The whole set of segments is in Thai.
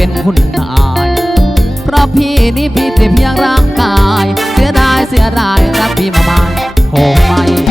เป็นหุ่นนาย เพราะพี่นี่พี่แต่เพียงร่างกาย เสียดายเสียดายรักพี่มาไม่นคงไม่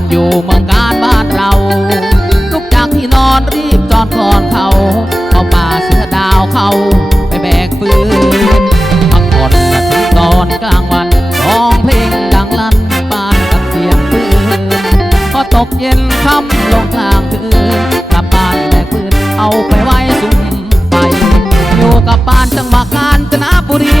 กับบ้านจังหวัดกาญจนบุรี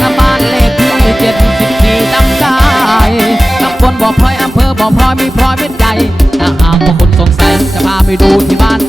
นำบ้านเลขที่เจ็ดสิบสี่ตั้ไใจตำบนบอกพลอยอำเภอบอกพลอยมีพลอยเม็ดใหญ่ถ้าหากว่าคุณสงสัยจะพาไปดูที่บ้าน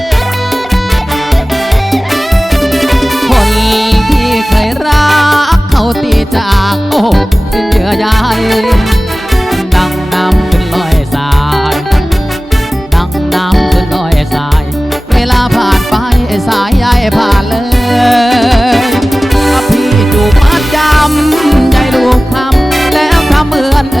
เหมือนเอ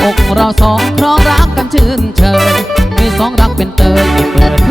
ออกเราสองครองรักกันชื่นเชยมีสองรักเป็นเตยเปิดเผ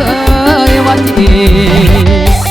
ยวันที่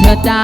เธอจ้า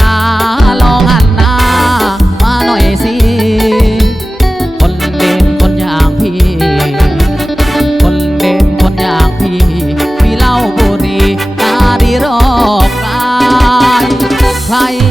Vai.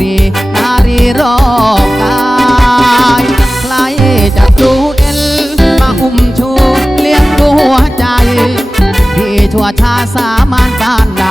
รีนารีรอกกายใครจะจูเอ็นมาอุ้มชูเลี้ยงดูหัวใจ พี่ชัวชาสามานบ้านใด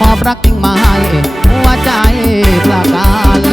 มอบรักทิ้งมาให้หัวใจประกาศ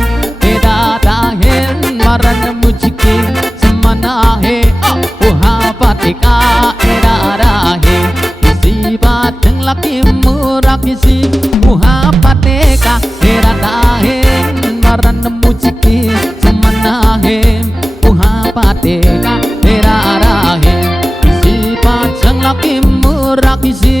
deka era arahin isi pancang laki murak isi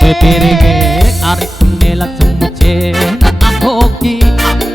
Sepirige arik nelak cemuce ahoki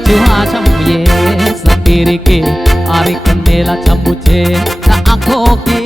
juha cemuye Sepirige arik nelak cemuce ahoki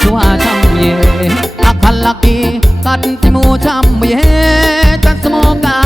juha cemuye ลักกีตัดที่มูจำไม่เฮตัดสมองตา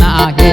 ನಾಹೆ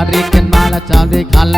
ಅರಿಕನ್ ಮಾಲ ಚಾವ್ರಿ ಕಲ್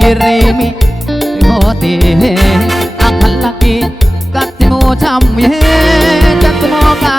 ಗಿರಿಮಿ ಹೋತಿ ಅಕಲ್ಲಕಿ ಕತ್ತಿಮೋ ಚಮ್ಮೆ ಚತ್ತಮೋ ಕಾ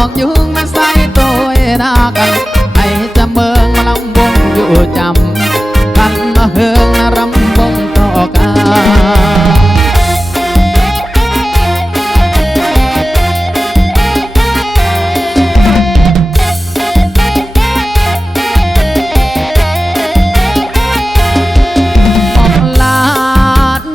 อกยุงมาใส่ตัวนากัน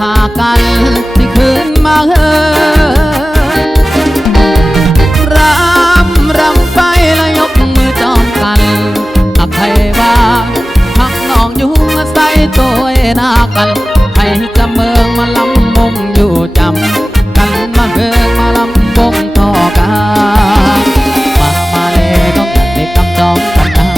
พากัน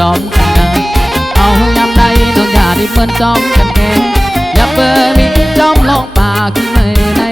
จอมกันเอางามใดน้องอย่าได้เปิดจอมกันเองอย่าเปิดมีจอมลงปากไม่ได้